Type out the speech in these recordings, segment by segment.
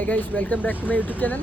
Hi guys welcome back to my YouTube channel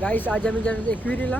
guys आज आम्ही जाणार एकविरीला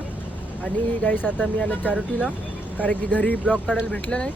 आणि गाईस आता मी आलो चारोटीला. कारण की घरी ब्लॉग काढायला भेटलं नाही.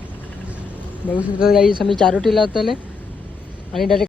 बघू शकता गाईस आम्ही चारोटीला आता आले आणि डायरेक्ट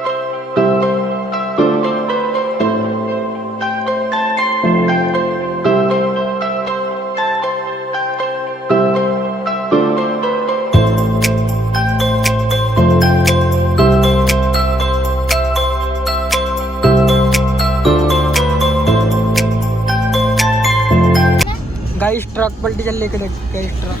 ट्रक पलटी चालली इकडे गाईस ट्रक.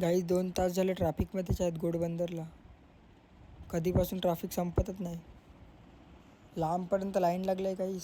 गाई दोन तास झाले ट्रॅफिकमध्येच आहेत गोडबंदरला कधीपासून ट्रॅफिक संपतच नाही. लांबपर्यंत लाईन लागलं आहे काहीच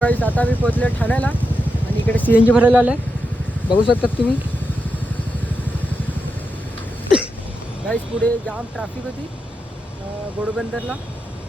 काहीच आता मी पोचले ठाण्याला आणि इकडे सी एन जी भरायला आले बघू शकतात तुम्ही. गाईस पुढे जाम ट्रॅफिक होती. घोडबंदरला. गोडबंदरला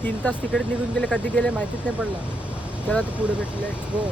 तीन तास तिकडे निघून गेले कधी गेले माहितीच नाही पडला. चला तू पुढे भेटले हो.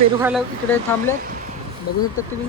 पेरू खायला इकडे थांबले. बघू शकता तुम्ही.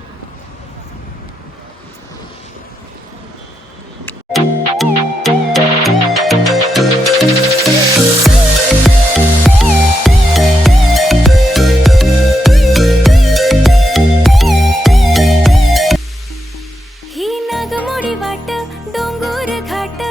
ही नागमोडी वाट डोंगर घाट.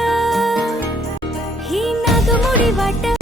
ही नागमोडी वाट.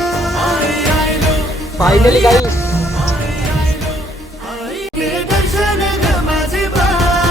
फायनली काही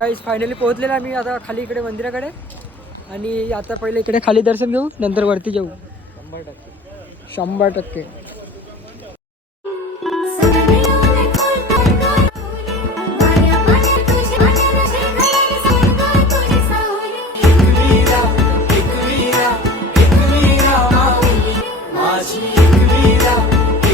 काहीच फायनली पोहोचलेला मी आता खाली इकडे मंदिराकडे. आणि आता पहिले इकडे खाली दर्शन घेऊ नंतर वरती जाऊ. शंभर टक्के. शंभर टक्के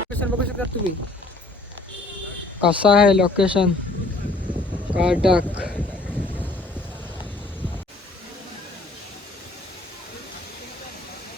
लोकेशन बघू शकता तुम्ही. कसा आहे लोकेशन काटाक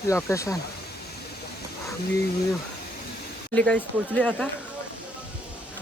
लोकेशन काहीच पोचले आता.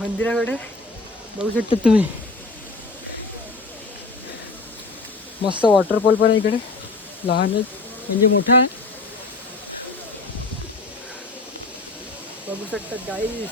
मंदिराकडे. बघू शकता तुम्ही. मस्त वॉटरफॉल पण आहे इकडे. लहान म्हणजे मोठा आहे. बघू शकता गाईस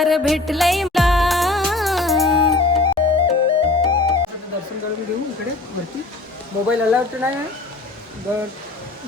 सार भेटलंय मला. दर्शन करून घेऊ इकडे वरती. मोबाईल अलाउड तर नाही बर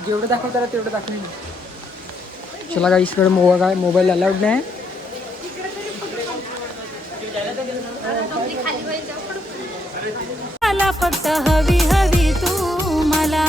जेवढं दाखवताना तेवढं दाखवेन. चला गाईस इकडे मोबा काय मोबाईल अलाउड नाही मला फक्त हवी हवी तू मला.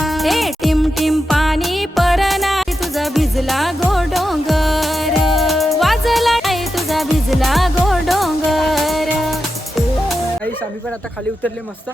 गाईस आम्ही पण आता खाली उतरले मस्त.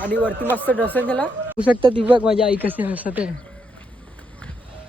आणि वरती मस्त दर्शन झाला. होऊ शकतं ती बघ माझी आई कशी हसत आहे.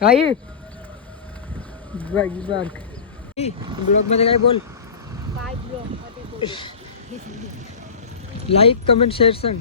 आई! बघ बघ ब्लॉगमध्ये काय बोल? लाईक कमेंट शेअर सांग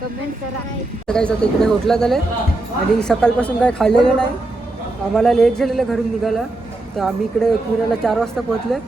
कमेंट आता इकडे होटलात आले आणि सकाळपासून काय खाल्लेलं नाही. आम्हाला लेट झालेलं घरून निघाला तर आम्ही इकडे एकविराला चार वाजता पोहोचले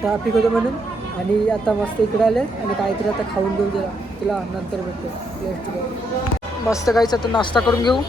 ट्रॅफिक होतं म्हणून. आणि आता मस्त इकडे आले आणि काहीतरी आता खाऊन घेऊ जरा तिला नंतर भेटतो. मस्त काहीच आता नाश्ता करून घेऊ.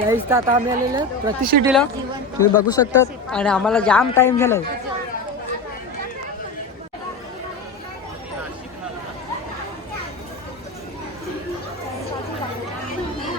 गाईज तर आता आम्ही आलेलो आहे तुम्ही बघू शकतात. आणि आम्हाला जाम टाईम झाला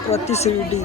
प्रति शिर्डी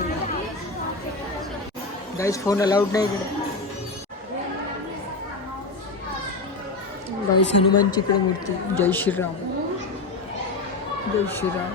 गाईज फ़ोन अलाउड नाही इकडे गाईस हनुमानची इकडे मूर्ती। जय श्रीराम जय श्रीराम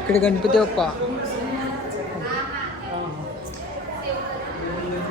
इकडे गणपती बाप्पा।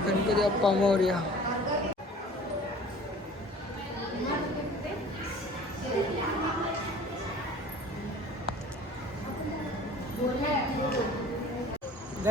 गणपती बाप्पा मोर्या।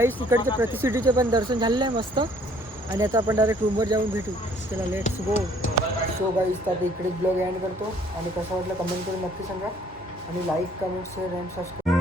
गाईस तिकडचे प्रतिसिटीचे पण दर्शन झालेलं आहे मस्त. आणि आता आपण डायरेक्ट रूमवर जाऊन भेटू. चला लेट्स गो सो गाईस तर इकडे ब्लॉग एंड करतो. आणि कसं वाटलं कमेंट करून नक्की सांगा. आणि like comment share and subscribe